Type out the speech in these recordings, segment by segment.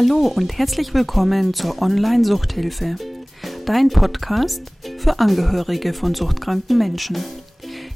Hallo und herzlich willkommen zur Online-Suchthilfe, dein Podcast für Angehörige von suchtkranken Menschen.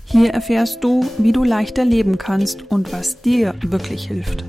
Hier erfährst du, wie du leichter leben kannst und was dir wirklich hilft.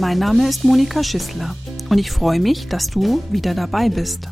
Mein Name ist Monika Schissler und ich freue mich, dass du wieder dabei bist.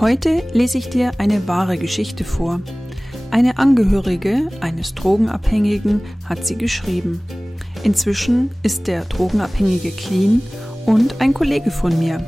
Heute lese ich dir eine wahre Geschichte vor. Eine Angehörige eines Drogenabhängigen hat sie geschrieben. Inzwischen ist der Drogenabhängige clean und ein Kollege von mir.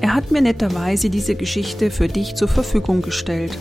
Er hat mir netterweise diese Geschichte für dich zur Verfügung gestellt.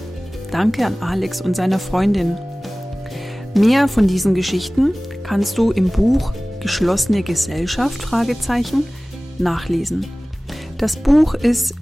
Danke an Alex und seiner Freundin. Mehr von diesen Geschichten kannst du im Buch Geschlossene Gesellschaft nachlesen. Das Buch ist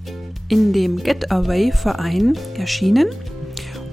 in dem Getaway Verein erschienen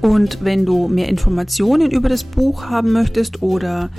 und wenn du mehr Informationen über das Buch haben möchtest oder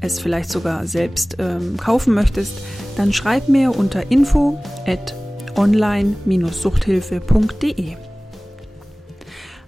es vielleicht sogar selbst ähm, kaufen möchtest, dann schreib mir unter info at online-suchthilfe.de.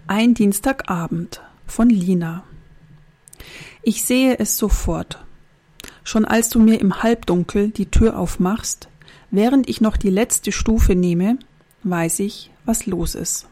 Ein Dienstagabend von Lina. Ich sehe es sofort. Schon als du mir im Halbdunkel die Tür aufmachst, während ich noch die letzte Stufe nehme, weiß ich, was los ist.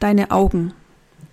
Deine Augen,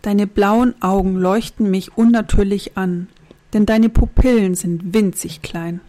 deine blauen Augen leuchten mich unnatürlich an, denn deine Pupillen sind winzig klein.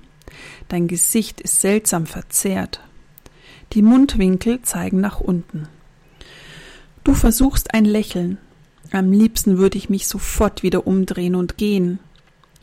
Dein Gesicht ist seltsam verzerrt. Die Mundwinkel zeigen nach unten. Du versuchst ein Lächeln. Am liebsten würde ich mich sofort wieder umdrehen und gehen.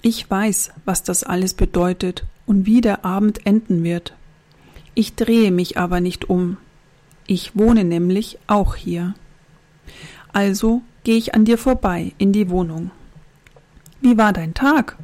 Ich weiß, was das alles bedeutet und wie der Abend enden wird. Ich drehe mich aber nicht um. Ich wohne nämlich auch hier. Also gehe ich an dir vorbei in die Wohnung. Wie war dein Tag?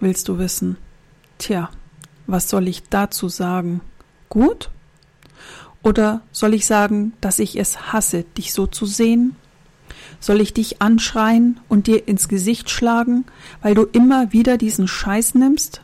willst du wissen. Tja, was soll ich dazu sagen? Gut? Oder soll ich sagen, dass ich es hasse, dich so zu sehen? Soll ich dich anschreien und dir ins Gesicht schlagen, weil du immer wieder diesen Scheiß nimmst?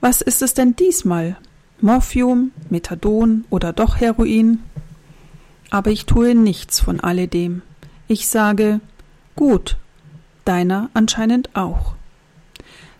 Was ist es denn diesmal? Morphium, Methadon oder doch Heroin? Aber ich tue nichts von alledem. Ich sage, gut, deiner anscheinend auch.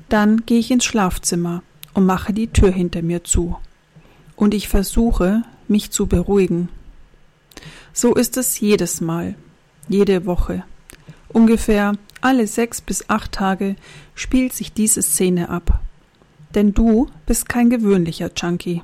Dann gehe ich ins Schlafzimmer und mache die Tür hinter mir zu. Und ich versuche, mich zu beruhigen. So ist es jedes Mal, jede Woche. Ungefähr alle sechs bis acht Tage spielt sich diese Szene ab. Denn du bist kein gewöhnlicher Junkie.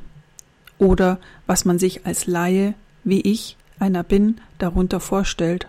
Oder was man sich als Laie, wie ich einer bin, darunter vorstellt.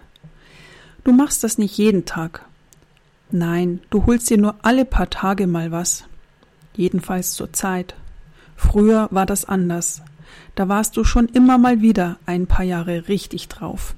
Du machst das nicht jeden Tag. Nein, du holst dir nur alle paar Tage mal was. Jedenfalls zur Zeit. Früher war das anders. Da warst du schon immer mal wieder ein paar Jahre richtig drauf.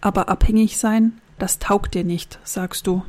Aber abhängig sein, das taugt dir nicht, sagst du.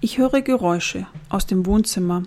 Ich höre Geräusche aus dem Wohnzimmer.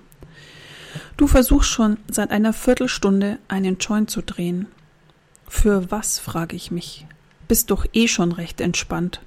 Du versuchst schon seit einer Viertelstunde einen Joint zu drehen. Für was, frage ich mich bist doch eh schon recht entspannt.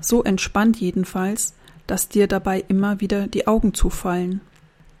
So entspannt jedenfalls, dass dir dabei immer wieder die Augen zufallen.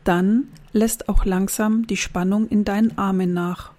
Dann lässt auch langsam die Spannung in deinen Armen nach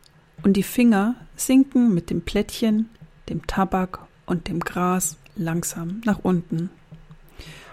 und die Finger sinken mit dem Plättchen, dem Tabak und dem Gras langsam nach unten.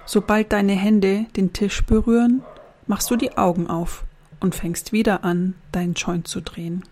Sobald deine Hände den Tisch berühren, machst du die Augen auf und fängst wieder an, deinen Joint zu drehen.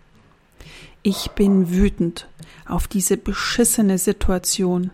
Ich bin wütend auf diese beschissene Situation.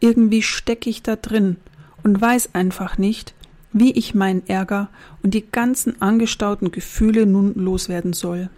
Irgendwie stecke ich da drin und weiß einfach nicht, wie ich meinen Ärger und die ganzen angestauten Gefühle nun loswerden soll.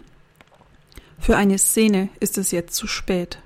Für eine Szene ist es jetzt zu spät.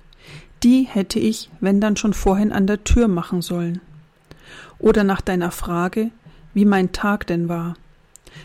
Die hätte ich, wenn dann schon vorhin an der Tür machen sollen. Oder nach deiner Frage, wie mein Tag denn war.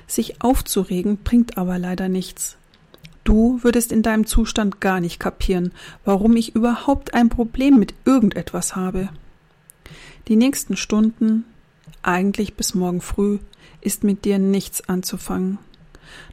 Sich aufzuregen bringt aber leider nichts. Du würdest in deinem Zustand gar nicht kapieren, warum ich überhaupt ein Problem mit irgendetwas habe. Die nächsten Stunden, eigentlich bis morgen früh, ist mit dir nichts anzufangen.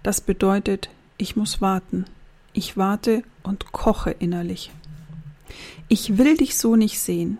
Das bedeutet, ich muss warten. Ich warte und koche innerlich. Ich will dich so nicht sehen.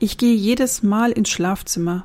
Ich gehe jedes Mal ins Schlafzimmer.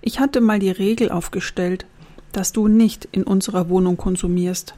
Ich hatte mal die Regel aufgestellt, dass du nicht in unserer Wohnung konsumierst.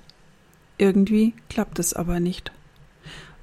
Irgendwie klappt es aber nicht.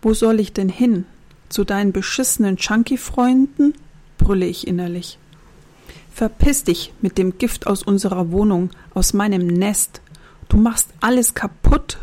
Wo soll ich denn hin? Zu deinen beschissenen Chunky-Freunden? Brülle ich innerlich. Verpiss dich mit dem Gift aus unserer Wohnung, aus meinem Nest. Du machst alles kaputt.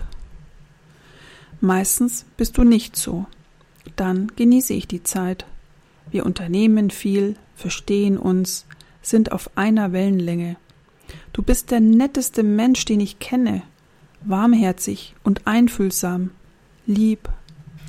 Meistens bist du nicht so. Dann genieße ich die Zeit. Wir unternehmen viel, verstehen uns, sind auf einer Wellenlänge. Du bist der netteste Mensch, den ich kenne, warmherzig und einfühlsam, lieb.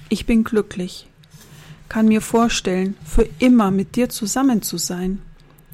Ich bin glücklich, kann mir vorstellen, für immer mit dir zusammen zu sein.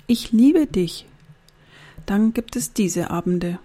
Ich liebe dich. Dann gibt es diese Abende.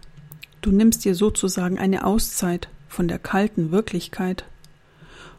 Du nimmst dir sozusagen eine Auszeit von der kalten Wirklichkeit,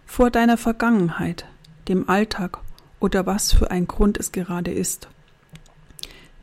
vor deiner Vergangenheit, dem Alltag oder was für ein Grund es gerade ist.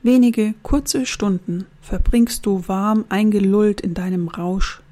Wenige kurze Stunden verbringst du warm eingelullt in deinem Rausch.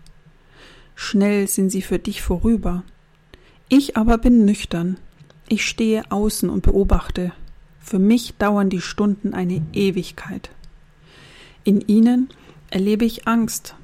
Schnell sind sie für dich vorüber. Ich aber bin nüchtern. Ich stehe außen und beobachte. Für mich dauern die Stunden eine Ewigkeit. In ihnen erlebe ich Angst,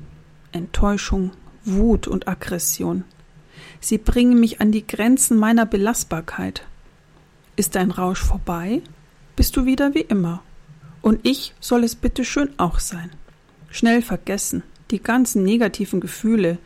Enttäuschung, Wut und Aggression. Sie bringen mich an die Grenzen meiner Belastbarkeit. Ist dein Rausch vorbei, bist du wieder wie immer. Und ich soll es bitte schön auch sein. Schnell vergessen, die ganzen negativen Gefühle,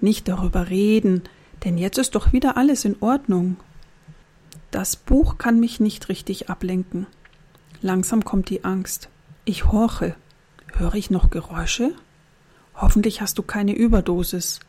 nicht darüber reden, denn jetzt ist doch wieder alles in Ordnung. Das Buch kann mich nicht richtig ablenken. Langsam kommt die Angst. Ich horche. Höre ich noch Geräusche? Hoffentlich hast du keine Überdosis.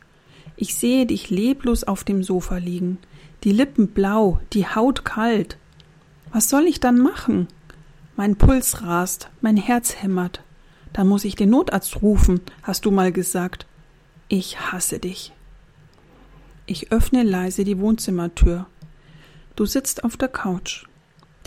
Ich sehe dich leblos auf dem Sofa liegen, die Lippen blau, die Haut kalt. Was soll ich dann machen? Mein Puls rast, mein Herz hämmert. Dann muss ich den Notarzt rufen, hast du mal gesagt. Ich hasse dich. Ich öffne leise die Wohnzimmertür. Du sitzt auf der Couch.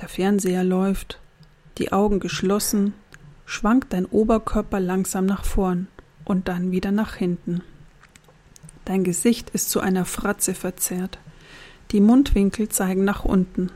Der Fernseher läuft, die Augen geschlossen, schwankt dein Oberkörper langsam nach vorn und dann wieder nach hinten. Dein Gesicht ist zu einer Fratze verzerrt. Die Mundwinkel zeigen nach unten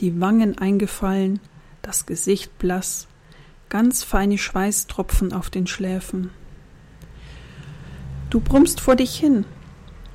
die Wangen eingefallen, das Gesicht blass, ganz feine Schweißtropfen auf den Schläfen. Du brummst vor dich hin,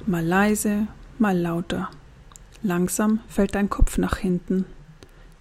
mal leise, mal lauter. Langsam fällt dein Kopf nach hinten.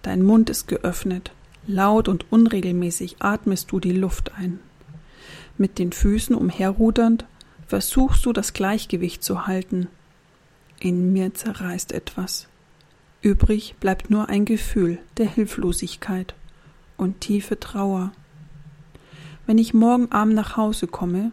Dein Mund ist geöffnet. Laut und unregelmäßig atmest du die Luft ein. Mit den Füßen umherrudernd versuchst du das Gleichgewicht zu halten. In mir zerreißt etwas. Übrig bleibt nur ein Gefühl der Hilflosigkeit und tiefe Trauer. Wenn ich morgen Abend nach Hause komme,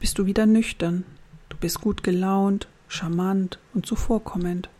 bist du wieder nüchtern. Du bist gut gelaunt, charmant und zuvorkommend.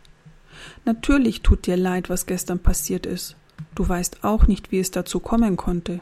Natürlich tut dir leid, was gestern passiert ist. Du weißt auch nicht, wie es dazu kommen konnte.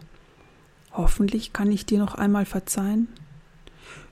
Hoffentlich kann ich dir noch einmal verzeihen.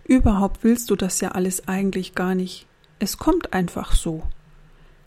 Überhaupt willst du das ja alles eigentlich gar nicht. Es kommt einfach so.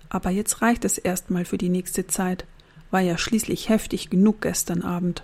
Aber jetzt reicht es erstmal für die nächste Zeit. War ja schließlich heftig genug gestern Abend.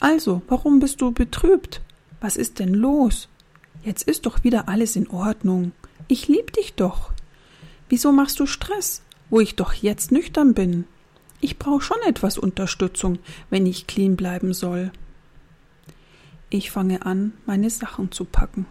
Also, warum bist du betrübt? Was ist denn los? Jetzt ist doch wieder alles in Ordnung. Ich lieb dich doch. Wieso machst du Stress, wo ich doch jetzt nüchtern bin? Ich brauche schon etwas Unterstützung, wenn ich clean bleiben soll. Ich fange an, meine Sachen zu packen.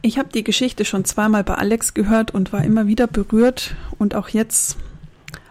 Ich habe die Geschichte schon zweimal bei Alex gehört und war immer wieder berührt. Und auch jetzt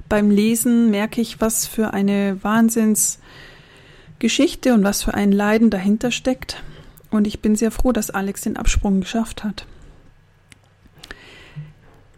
beim Lesen merke ich, was für eine Wahnsinnsgeschichte und was für ein Leiden dahinter steckt. Und ich bin sehr froh, dass Alex den Absprung geschafft hat.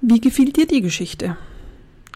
Wie gefiel dir die Geschichte?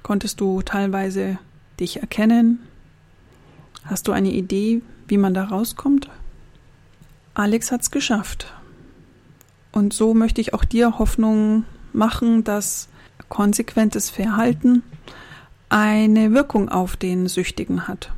Konntest du teilweise dich erkennen? Hast du eine Idee, wie man da rauskommt? Alex hat's geschafft. Und so möchte ich auch dir Hoffnung machen, dass konsequentes Verhalten eine Wirkung auf den Süchtigen hat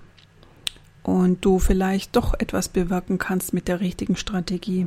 und du vielleicht doch etwas bewirken kannst mit der richtigen Strategie.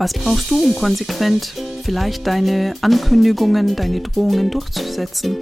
Was brauchst du, um konsequent vielleicht deine Ankündigungen, deine Drohungen durchzusetzen?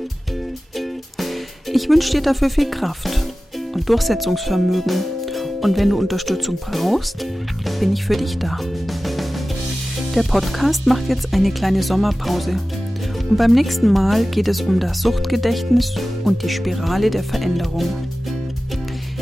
Ich wünsche dir dafür viel Kraft und Durchsetzungsvermögen und wenn du Unterstützung brauchst, bin ich für dich da. Der Podcast macht jetzt eine kleine Sommerpause. Und beim nächsten Mal geht es um das Suchtgedächtnis und die Spirale der Veränderung.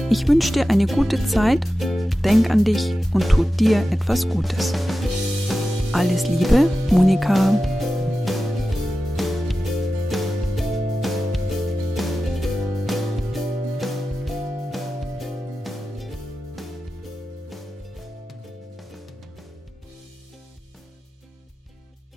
Ich wünsche dir eine gute Zeit, denk an dich und tu dir etwas Gutes. Alles Liebe, Monika.